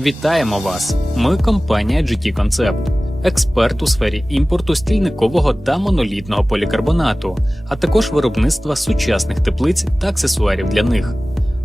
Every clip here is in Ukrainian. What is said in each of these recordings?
Вітаємо вас! Ми компанія GT Concept, експерт у сфері імпорту стільникового та монолітного полікарбонату, а також виробництва сучасних теплиць та аксесуарів для них.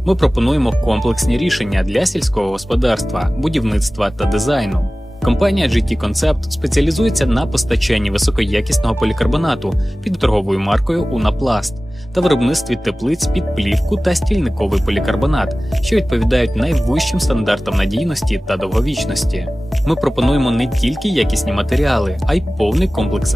Ми пропонуємо комплексні рішення для сільського господарства, будівництва та дизайну. Компанія GT Concept спеціалізується на постачанні високоякісного полікарбонату під торговою маркою Унапласт та виробництві теплиць під плівку та стільниковий полікарбонат, що відповідають найвищим стандартам надійності та довговічності. Ми пропонуємо не тільки якісні матеріали, а й повний комплекс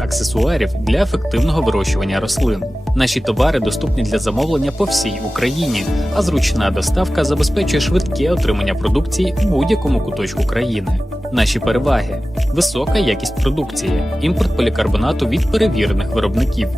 аксесуарів для ефективного вирощування рослин. Наші товари доступні для замовлення по всій Україні, а зручна доставка забезпечує швидке отримання продукції у будь-якому куточку країни. Наші переваги: висока якість продукції, імпорт полікарбонату від перевірених виробників,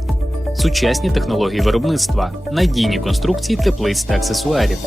сучасні технології виробництва, надійні конструкції теплиць та аксесуарів,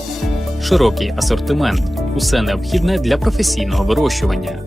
широкий асортимент усе необхідне для професійного вирощування,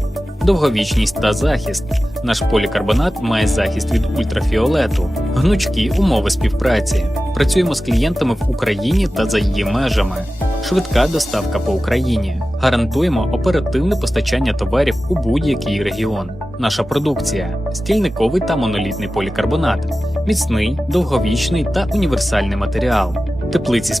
довговічність та захист. Наш полікарбонат має захист від ультрафіолету, гнучкі умови співпраці. Працюємо з клієнтами в Україні та за її межами. Швидка доставка по Україні. Гарантуємо оперативне постачання товарів у будь-який регіон. Наша продукція стільниковий та монолітний полікарбонат, міцний, довговічний та універсальний матеріал. Теплиці з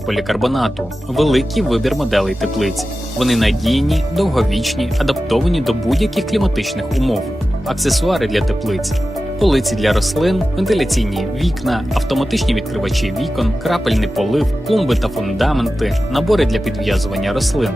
полікарбонату, великий вибір моделей теплиць. Вони надійні, довговічні, адаптовані до будь-яких кліматичних умов, аксесуари для теплиць, полиці для рослин, вентиляційні вікна, автоматичні відкривачі вікон, крапельний полив, клумби та фундаменти, набори для підв'язування рослин.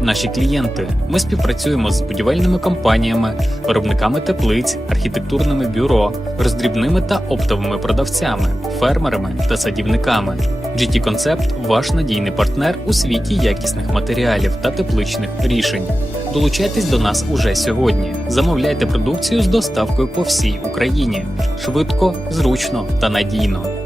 Наші клієнти. Ми співпрацюємо з будівельними компаніями, виробниками теплиць, архітектурними бюро, роздрібними та оптовими продавцями, фермерами та садівниками. GT Concept – ваш надійний партнер у світі якісних матеріалів та тепличних рішень. Долучайтесь до нас уже сьогодні. Замовляйте продукцію з доставкою по всій Україні швидко, зручно та надійно.